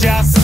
just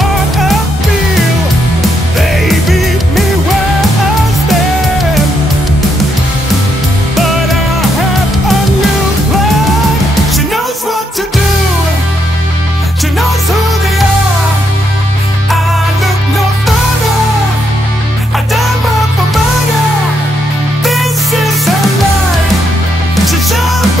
It's